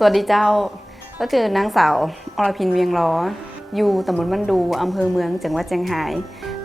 สวัสดีเจ้า ก็เจอนางสาวอรพินเวียงล้อ อยู่ตำบลบันดูอำเภอเมืองจังหวัดเชียงราย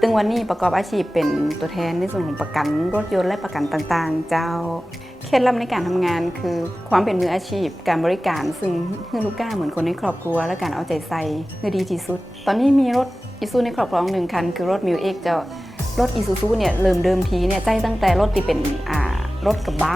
ตึงวันนี้ประกอบอาชีพเป็นตัวแทนในส่วนของประกันรถยนต์และประกันต่างๆ เจ้า เคล็ดลับในการทำงานคือความเป็นมืออาชีพ การบริการซึ่งให้ลูกก้าเหมือนคนในครอบครัว และการเอาใจใส่คือดีที่สุด ตอนนี้มีรถอิซูในครอบครองหนึ่งคัน คือรถมิวเอ็กเจ้ารถอีซูซูเนี่ยเริ่มเดิมทีเนี่ยใจตั้งแต่รถที่เป็นรถกระบะ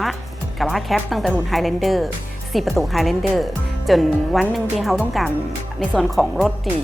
กระบะแคปตั้งแต่รุ่นไฮแลนเดอร์ สี่ประตูไฮเลนเดอร์จนวันหนึ่งที่เขาต้องการในส่วนของรถที่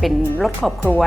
เป็นรถครอบครัว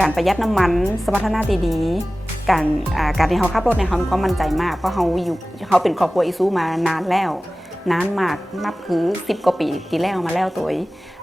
การประหยัดน้ำมัน สมรรถนะดีๆการการที่เขาขับรถเนี่ยเขามีความมั่นใจมาก เพราะเขาอยู่เขาเป็นครอบครัวอิซูมานานแล้ว นานมากนับคือ10กว่าปีที่แล้วมาแล้วตัว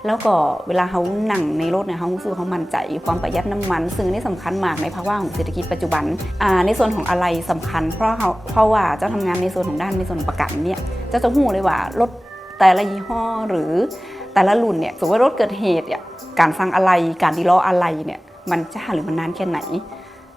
แล้วก็เวลาเขานั่งในรถเนี่ยเขารู้สึกว่าเขามั่นใจความประหยัดน้ำมัน ซึ่งนี่สำคัญมากในภาวะของเศรษฐกิจปัจจุบันในส่วนของอะไรสำคัญ เพราะเขาเพราะว่าเจ้าทำงานในส่วนของด้านในส่วนของประกันเนี่ยเจะจะหูเลยว่ารถแต่ละยี่ห้อหรือแต่ละรุ่นเนี่ยสมมติว่ารถเกิดเหตุเนี่ยการสั่งอะไรการดีล้ออะไรเนี่ยมันช้าหรือมันนานแค่ไหน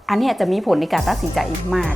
อันนี้จะมีผลในการตัดสินใจมาก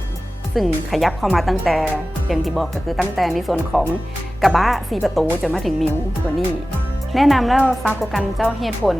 ซึ่งขยับเข้ามาตั้งแต่อย่างที่บอกก็คือตั้งแต่ในส่วนของกระบะสีประตูจนมาถึงมิวตัวนี้ แนะนำแล้วซาวโกกันเจ้าเหตุผล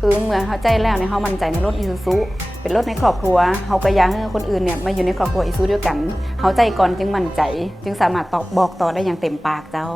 คือเมื่อเขาใจแล้วเนี่ยเขามั่นใจในรถอีซูซุเป็นรถในครอบครัวเขาก็อยากให้คนอื่นเนี่ยมาอยู่ในครอบครัวอีซูด้วยกันเขาใจก่อนจึงมั่นใจ จึงสามารถตอบบอกต่อได้อย่างเต็มปากเจ้า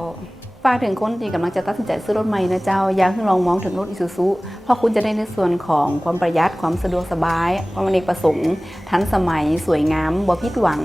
ฝากถึงคนที่กำลังจะตัดสินใจซื้อรถใหม่นะเจ้าอยากให้ลองมองถึงรถอีซูซุเพราะคุณจะได้ในส่วนของความประหยัดความสะดวกสบาย ความอเนกประสงค์ ทันสมัย สวยงามบ่ผิดหวัง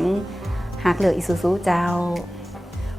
หากเลือกอิซูซุเจ้า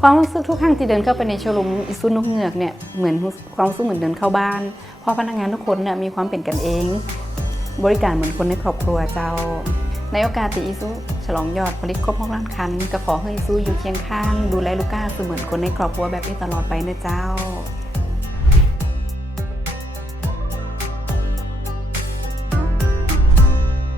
ความรู้สึกทุกครั้งที่เดินเข้าไปในโชว์รูมอิซูนกเงือกเนี่ยเหมือนความรู้สึกเหมือนเดินเข้าบ้าน เพราะพนักงานทุกคนเนี่ยมีความเป็นกันเอง บริการเหมือนคนในครอบครัวเจ้า ในโอกาสที่อิซู ลองยอดผลิตครบ6ล้านคันก็ขอให้สู้อยู่เคียงข้าง ดูแลลูกค้าเสมือนคนในครอบครัวแบบนี้ตลอดไปนะเจ้า